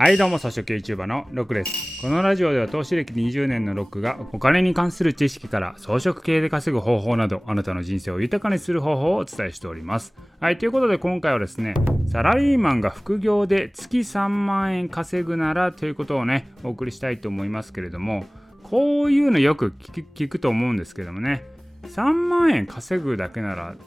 はいどうも、草食 YouTuber のロックです。このラジオでは投資歴20年のロックがお金に関する知識から装飾系で稼ぐ方法などあなたの人生を豊かにする方法をお伝えしております。はい、ということで今回はですね、サラリーマンが副業で月3万円稼ぐならということをね、お送りしたいと思いますけれども、こういうのよく聞くと思うんですけどもね、3万円稼ぐだけなら、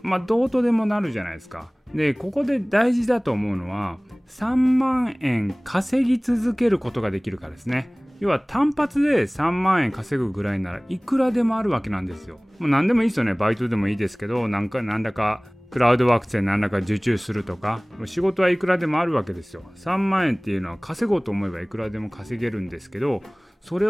まあどうとでもなるじゃないですか。で、ここで大事だと思うのは、3万円稼ぎ続けることができるかですね。要は単発で3万円稼ぐぐらいならいくらでもあるわけなんですよ。もう何でもいいですよね。バイトでもいいですけど、なんかなんだかクラウドワークスで何らか受注するとか、仕事はいくらでもあるわけですよ。3万円っていうのは稼ごうと思えばいくらでも稼げるんですけど、それ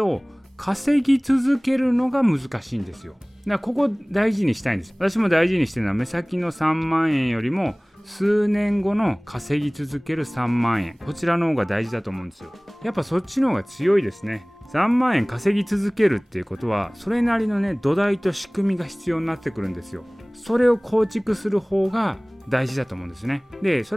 を稼ぎ続けるのが難しいんですよ。だからここ大事にしたいんです。私も大事にしてるのは目先の3万円よりも数年後の稼ぎ続ける3万円。こちらの方が大事だと思うんですよ。やっぱそっちの方が強いですね。3万円稼ぎ続けるっていうことはそれなりのね土台と仕組みが必要になってくるんですよ。それを構築する方が大事だと思うんですね。でそ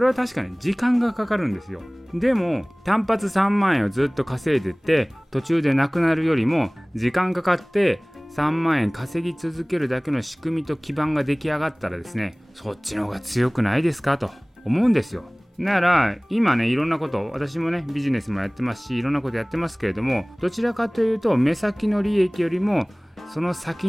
れは確かに時間がかかるんですよ。でも単発3万円をずっと稼いでって途中でなくなるよりも時間かかって3万円稼ぎ続けるだけの仕組みと基盤が出来上がったらですねそっちの方が強くないですかと思うんですよ。なら今ねいろんなこと私もねビジネスもやってますしいろんなことやってますけれどもどちらかというと目先の利益よりもその先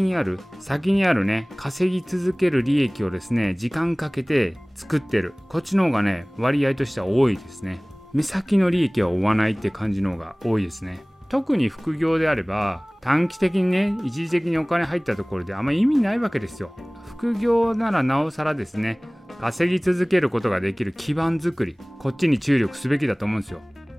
にある先にあるね稼ぎ続ける利益をですね時間かけて作ってる。こっちの方がね割合としては多いですね。目先の利益は追わないって感じの方が多いですね。特に副業であれば短期的にね一時的にお金入ったところであんま意味ないわけですよ。副業ならなおさらですね稼ぎ続けることができる基盤づくりこっちに注力すべきだと思うんですよ。だ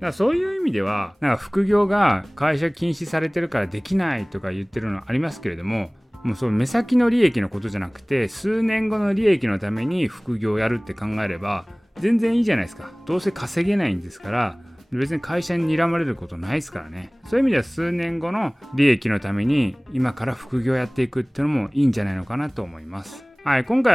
からそういう意味ではなんか副業が会社禁止されてるからできないとか言ってるのありますけれどももうその目先の利益のことじゃなくて数年後の利益のために副業をやるって考えれば全然いいじゃないですか。どうせ稼げないんですから別に会社に睨まれることないですからねそういう意味では数年後の利益のために今から副業やっていくっていうのもいいんじゃないのかなと思いますはい、今回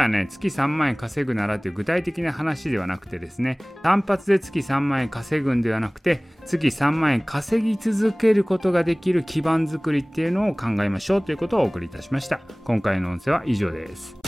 はね、月3万円稼ぐならという具体的な話ではなくてですね、単発で月3万円稼ぐんではなくて、月3万円稼ぎ続けることができる基盤づくりっていうのを考えましょうということをお送りいたしました。今回の音声は以上です。